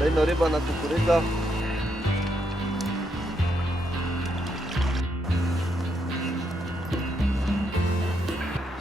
Kolejna ryba na kukurydza.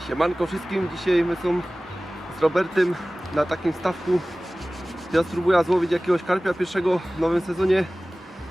Siemanko wszystkim, dzisiaj my są z Robertem na takim stawku. Ja spróbuję złowić jakiegoś karpia pierwszego w nowym sezonie,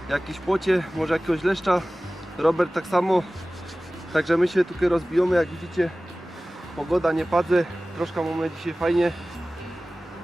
jakiś płocie, może jakiegoś leszcza. Robert tak samo. Także my się tutaj rozbijamy, jak widzicie. Pogoda nie padze, troszkę mamy dzisiaj fajnie.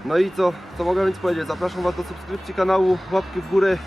No i co, co mogę więc powiedzieć? Zapraszam Was do subskrypcji kanału, łapki w górę,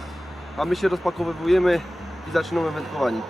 a my się rozpakowujemy i zaczynamy wędkowanie.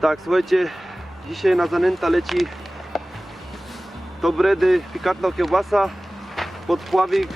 Tak, słuchajcie, dzisiaj na zanęta leci do bredy pikantna kiełbasa, podpławik,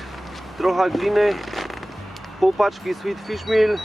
trochę gliny, pół paczki sweet fish meal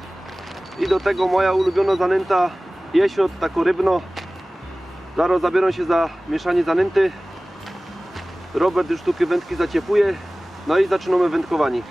i do tego moja ulubiona zanęta jesiot, tako rybno. Zaraz zabieram się za mieszanie zanęty. Robert już sztuki wędki zaciepuje. No i zaczynamy wędkowanie.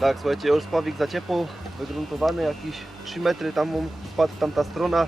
Tak, słuchajcie, już spawik zaciepł, wygruntowany, jakieś 3 metry tam spadł tamta strona.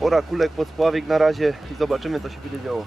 Ora kulek pod spławik na razie i zobaczymy co się będzie działo.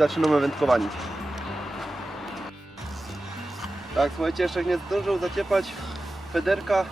Zaczynamy wędkowanie. Tak, słuchajcie, jeszcze nie zdążył zaciepać federka,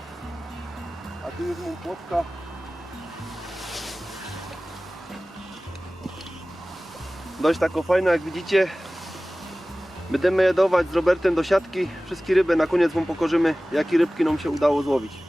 a tu już mam płotka. Dość tako fajne, jak widzicie. Będziemy jedować z Robertem do siatki. Wszystkie ryby na koniec wam pokorzymy, jakie rybki nam się udało złowić.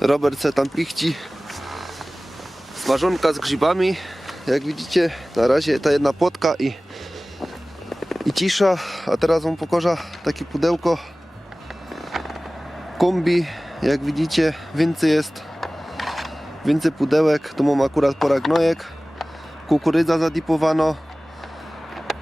Robert se tam pichci. Smażonka z grzybami. Jak widzicie, na razie ta jedna płotka i, i cisza. A teraz wam pokorza takie pudełko kombi. Jak widzicie, więcej jest więcej pudełek. Tu mam akurat pora gnojek. Kukurydza zadipowano.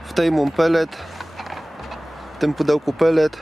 W tej mam pelet. W tym pudełku pelet.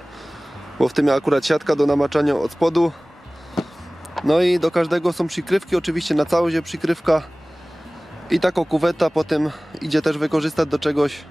Bo w tym akurat siatka do namaczania od spodu. No i do każdego są przykrywki, oczywiście na całość jest przykrywka i taką kuweta potem idzie też wykorzystać do czegoś,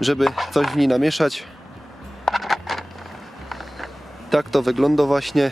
żeby coś w niej namieszać. Tak to wygląda właśnie.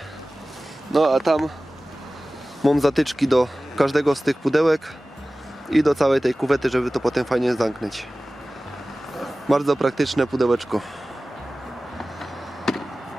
No a tam mam zatyczki do każdego z tych pudełek i do całej tej kuwety, żeby to potem fajnie zamknąć. Bardzo praktyczne pudełeczko.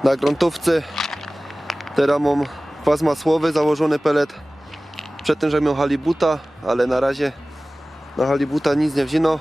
Na gruntowce teraz mam kwas masłowy, założony pelet. Przedtem, że miał halibuta, ale na razie na halibuta nic nie wzięło.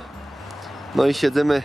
No i siedzimy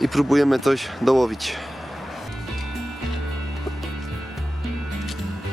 i próbujemy coś dołowić.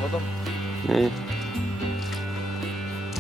Wodą? Nie.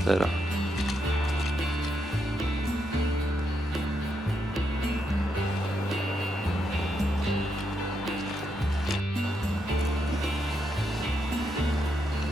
Teraz.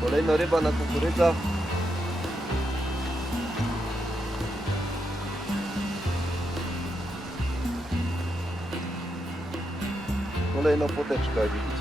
Kolejna ryba na kukurydza. Kolejna poteczka, widzicie.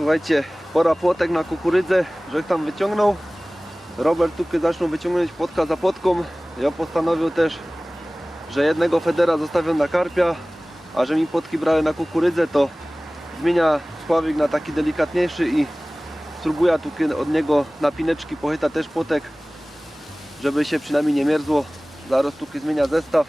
Słuchajcie, pora płotek na kukurydzę, że tam wyciągnął. Robert tu zaczął wyciągnąć płotka za płotką. Ja postanowił też, że jednego federa zostawią na karpia, a że mi płotki brały na kukurydzę, to zmienia spławik na taki delikatniejszy i spróbuję tu od niego napineczki pochyta też płotek, żeby się przynajmniej nie mierzło. Zaraz tu zmienia zestaw.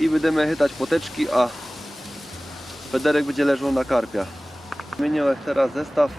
I będziemy chytać poteczki, a federek będzie leżał na karpia. Zmieniłem teraz zestaw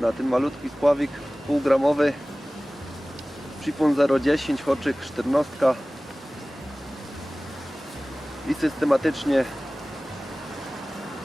na ten malutki spławik półgramowy. Przypon 010, hoczyk 14 i systematycznie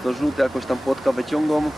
do żółty jakoś tam płotka wyciągą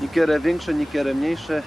Nikierę większe, nikierę mniejsze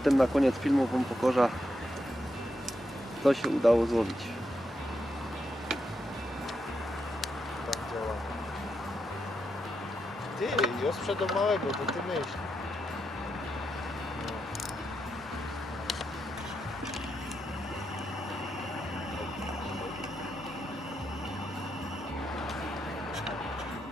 Potem na koniec filmu Wam pokorza co się udało złowić. Ty, ja sprzedał małego, to ty myśl.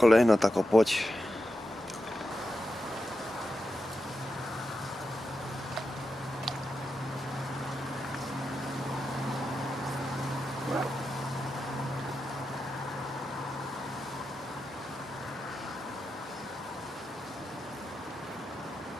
Kolejna taka płoć.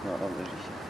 No, leży się.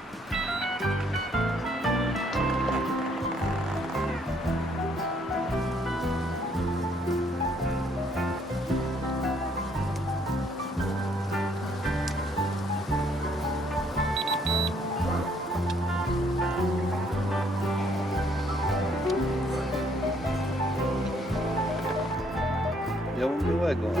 Białego,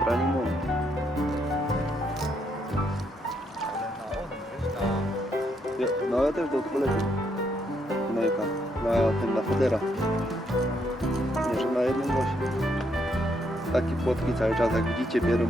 a brani mam. Ja, no ja też do odpoletu. Nojka. Na tym, na federa. Nie, że na jednym goście. Takie płotki cały czas, jak widzicie, bierą.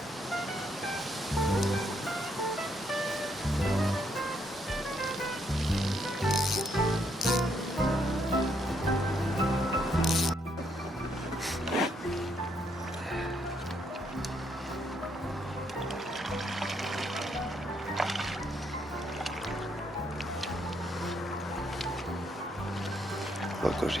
Ich.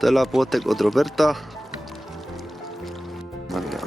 Tela płotek od Roberta. Maria.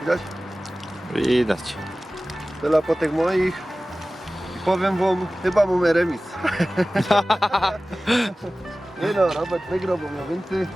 Widać? Widać. Tyle potek moich powiem wam, chyba mamy remis. Nie no, Robert wygrał, bo miał więcej.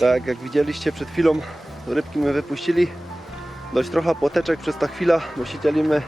Tak, jak widzieliście przed chwilą, rybki my wypuścili. Dość trochę płoteczek przez ta chwila, bo siedzieliśmy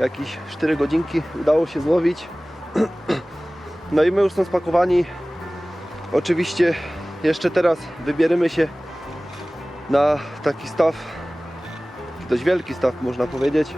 jakieś 4 godzinki, udało się złowić. No i my już są spakowani. Oczywiście jeszcze teraz wybierzemy się na taki staw, dość wielki staw można powiedzieć.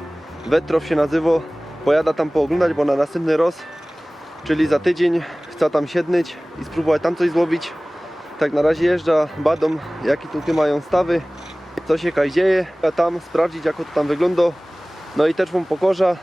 Wetrow się nazywa. Pojada tam pooglądać, bo na następny roz, czyli za tydzień, chce tam siednić i spróbować tam coś złowić. Tak na razie jeżdża, badą jakie tutaj mają stawy, co się kaj dzieje, a tam sprawdzić jak to tam wygląda. No i też Wam pokorza.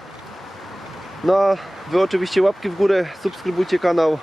No a Wy oczywiście łapki w górę, subskrybujcie kanał,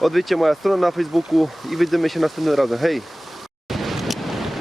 odwiedźcie moja strona na Facebooku i widzimy się następnym razem. Hej!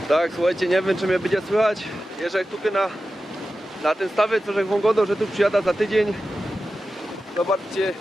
Tak, słuchajcie, nie wiem czy mnie będzie słychać. Jeżdżę tutaj na, na ten stawy, co żech wam godał, że tu przyjada za tydzień. Zobaczcie.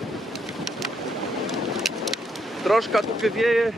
Troszkę tu wieje,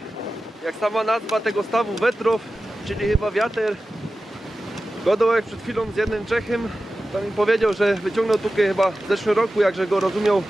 jak sama nazwa tego stawu Wetrow, czyli chyba wiater. Godołek przed chwilą z jednym Czechem, to mi powiedział, że wyciągnął tutaj chyba w zeszłym roku, jakże go rozumiał,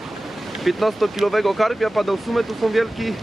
15-kilowego karpia, padał sumy, tu są wielki.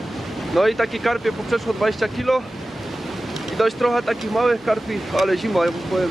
No i takie karpie poprzeszło 20 kg. I dość trochę takich małych karpi, ale zima, ja wam powiem.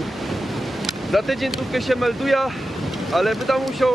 Za tydzień tutaj się melduje, ale wyda musiał,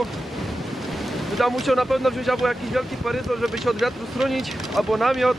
wyda musiał na pewno wziąć albo jakiś wielki paryzol, żeby się od wiatru stronić, albo namiot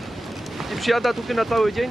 i przyjada tutaj na cały dzień.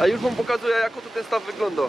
A już wam pokazuję, jak to ten staw wygląda.